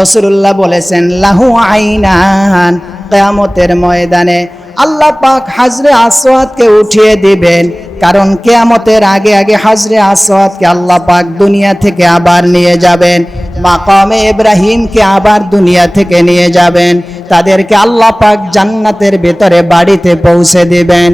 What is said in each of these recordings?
রসুল্লাহ বলেছেন, লাহু আইনান, কেয়ামতের ময়দানে আল্লাহ পাক হাজরে আসওয়াদকে উঠিয়ে দিবেন। কারণ কেয়ামতের আগে আগে হাজরে আসওয়াদকে আল্লাহ পাক দুনিয়া থেকে আবার নিয়ে যাবেন। মাকামে ইব্রাহিমকে আবার দুনিয়া থেকে নিয়ে যাবেন। তাদেরকে আল্লাহ পাক জান্নাতের ভেতরে বাড়িতে পৌঁছে দিবেন।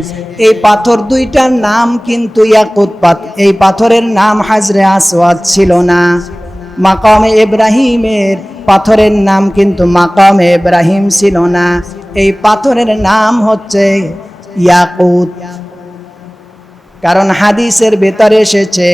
এই পাথর দুইটার নাম কিন্তু ইয়াকুত পাথর এই পাথরের নাম হাজরে আসওয়াদ ছিল না। মাকামে ইব্রাহিমের পাথরের নাম কিন্তু মাকামে ইব্রাহিম ছিল না। এই পাথরের নাম হচ্ছে ইয়াকুত। কারণ হাদিসের ভেতরে এসেছে,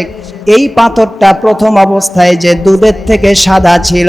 এই পাথরটা প্রথম অবস্থায় যে দুধের থেকে সাদা ছিল,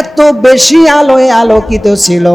এত বেশি আলোয় আলোকিত ছিল।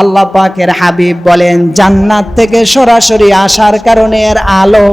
আল্লাহ পাকের হাবিব বলেন, জান্নাত থেকে সরাসরি আসার কারণে এর আলো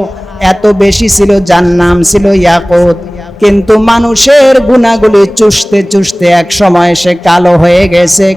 এত বেশি ছিল, যার নাম ছিল ইয়াকুত। কিন্তু মানুষের গুণাগুলি চুষতে চুষতে এক সময় সে কালো হয়ে গেছে।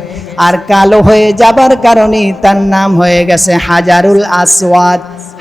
আর কালো হয়ে যাবার কারণে তার নাম হয়ে গেছে হাজারুল আসওয়াদ।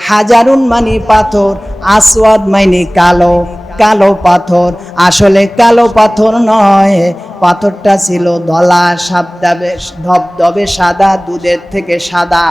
হাজারুন মানি পাথর, আসওয়াদ মাইনি কালো কালো পাথর। আসলে কালো পাথর নয়, পাথরটা ছিল ধলা সাবদাবে ধবধবে সাদা, দুধের থেকে সাদা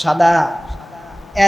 সাদা।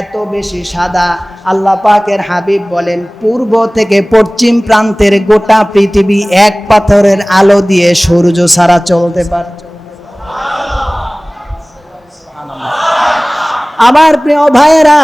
এত বেশি সাদা। আল্লাহ পাকের হাবিব বলেন, পূর্ব থেকে পশ্চিম প্রান্তের গোটা পৃথিবী এক পাথরের আলো দিয়ে সূর্য ছাড়া চলতে পারে আমার প্রিয় ভাইয়েরা,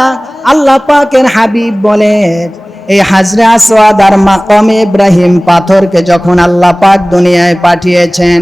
আল্লাহ পাকের হাবিব বলেন, এই হাজরা আসওয়াদ আর মাকামে ইব্রাহিম পাথরকে যখন আল্লাহ পাক দুনিয়ায় পাঠিয়েছেন,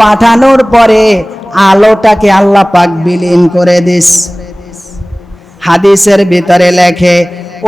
পাঠানোর পরে আলোটাকে আল্লাহ পাক বিলীন করে দিস। হাদিসের ভিতরে লেখে,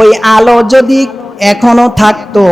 ওই আলো যদি এখনও থাকতো,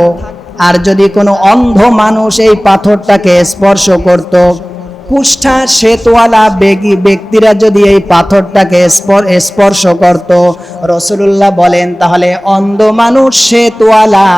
আর যদি কোনো অন্ধ মানুষ এই পাথরটাকে স্পর্শ করত, কুষ্ঠা শ্বেতওয়ালা বেগি ব্যক্তিরা যদি এই পাথরটাকে স্পর্শ করত রসুল্লাহ বলেন, তাহলে অন্ধ মানুষ শ্বেতওয়ালা,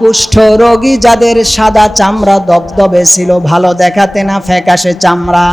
কুষ্ঠ রোগী যাদের সাদা চামড়া, দবদবে ছিল, ভালো দেখাতে না ফ্যাকাশে চামড়া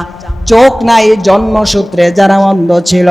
চোখ নাই জন্মসূত্রে যারা অন্ধ ছিল।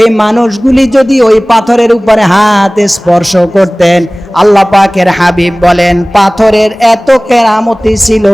এই মানুষগুলি যদি ওই পাথরের উপরে হাত স্পর্শ করতেন, আল্লাহ পাকের হাবিব বলেন, পাথরের এত কেরামতি ছিল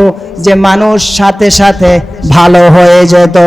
যে মানুষ সাথে সাথে ভালো হয়ে যেত।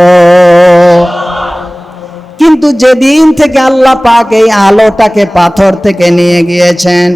কিন্তু যেদিন থেকে আল্লাহ পাক এই আলোটাকে পাথর থেকে নিয়ে গিয়েছেন,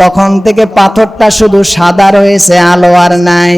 তখন থেকে পাথরটা শুধু সাদা রয়েছে, আলো আর নাই।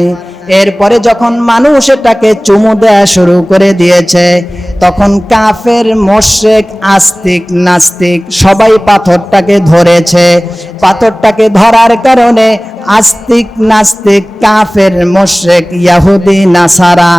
এরপরে যখন মানুষ এটাকে চুমু দেয়া শুরু করে দিয়েছে তখন কাফের, মোশেক, আস্তিক, নাস্তিক সবাই পাথরটাকে ধরেছে। পাথরটাকে ধরার কারণে আস্তিক, নাস্তিক, কাফের, মোশেক ইয়াহুদি নাসারা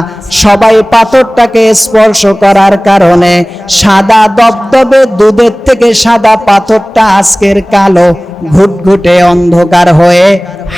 সবাই পাথরটাকে স্পর্শ করার কারণে সাদা দবদবে দুধের থেকে সাদা পাথরটা আজকের কালো ঘুটঘুটে অন্ধকার হয়ে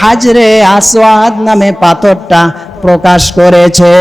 হাজরে আসওয়াদ নামে পাথরটা প্রকাশ করেছে।